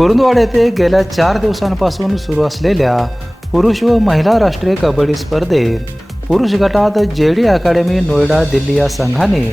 कुरुंदवाड येथे गेल्या चार दिवसांपासून सुरू असलेल्या पुरुष व महिला राष्ट्रीय कबड्डी स्पर्धेत पुरुष गटात जे डी अकॅडमी नोएडा दिल्ली या संघाने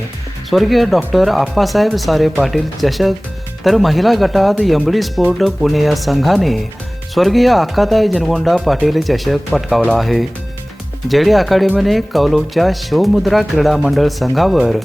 स्वर्गीय डॉक्टर आप्पासाहेब सारे पाटील चषक तर महिला गटात एमडी स्पोर्ट पुणे या संघाने स्वर्गीय अक्काताई जनगोंडा पाटील चषक पटकावला आहे. जे डी अकॅडमीने कौलवच्या शिवमुद्रा क्रीडा मंडळ संघावर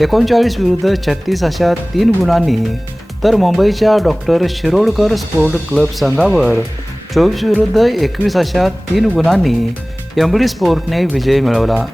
एकोणचाळीस विरुद्ध छत्तीस अशा तीन गुणांनी तर मुंबईच्या डॉक्टर शिरोडकर स्पोर्ट क्लब संघावर चोवीस विरुद्ध एकवीस अशा तीन गुणांनी एमबडी स्पोर्टने विजय मिळवला.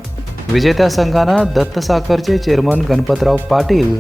विजेत्या संघांना दत्त साखरचे चेअरमन गणपतराव पाटील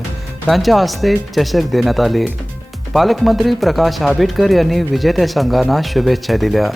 यांच्या हस्ते चषक देण्यात आले. पालकमंत्री प्रकाश आंबेडकर यांनी विजेत्या संघांना शुभेच्छा दिल्या.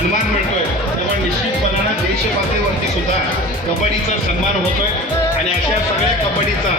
सन्मान मिळतोय. तेव्हा निश्चितपणानं देश सुद्धा कबड्डीचा सन्मान होतोय. आणि अशा सगळ्या कबड्डीचा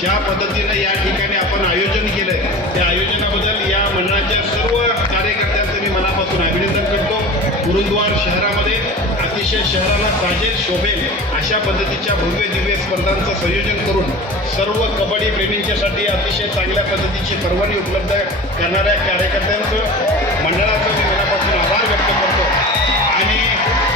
ज्या पद्धतीनं या ठिकाणी आपण आयोजन केलंय त्या आयोजनाबद्दल या मंडळाच्या सर्व कार्यकर्त्यांचं मी मनापासून अभिनंदन करतो. गुरुद्वार शहरामध्ये अतिशय शहराला साजेल शोभेल अशा पद्धतीच्या भव्य दिव्य स्पर्धांचं संयोजन करून सर्व कबड्डी प्रेमींच्यासाठी अतिशय चांगल्या पद्धतीची परवानगी उपलब्ध करणाऱ्या कार्यकर्त्यांचं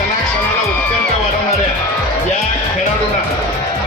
क्षणाक्षणाला उत्कंठ वाढवणाऱ्या या खेळाडूंना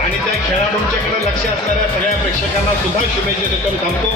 आणि त्या खेळाडूंच्याकडे लक्ष असणाऱ्या सगळ्या प्रेक्षकांना सुद्धा शुभेच्छा देतो थांबतो.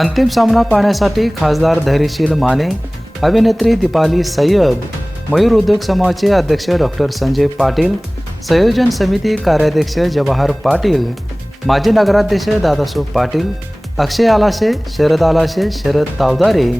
अंतिम सामना पाहण्यासाठी खासदार धैर्यशील माने अभिनेत्री दीपाली सय्यद मयूर उद्योग समूहाचे अध्यक्ष डॉक्टर संजय पाटील संयोजन समिती कार्याध्यक्ष जवाहर पाटील माजी नगराध्यक्ष दादासाहेब पाटील अक्षय आलाशे शरद आलाशे शरद तावदारे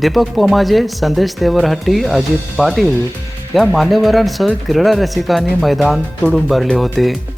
दीपक पोमाजे संदेश तेवरहट्टी अजित पाटील या मान्यवरांसह क्रीडा रसिकांनी मैदान तुडून भरले होते.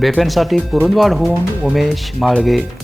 बेपेनसाठी कुरुंदवाडहून उमेश माळगे.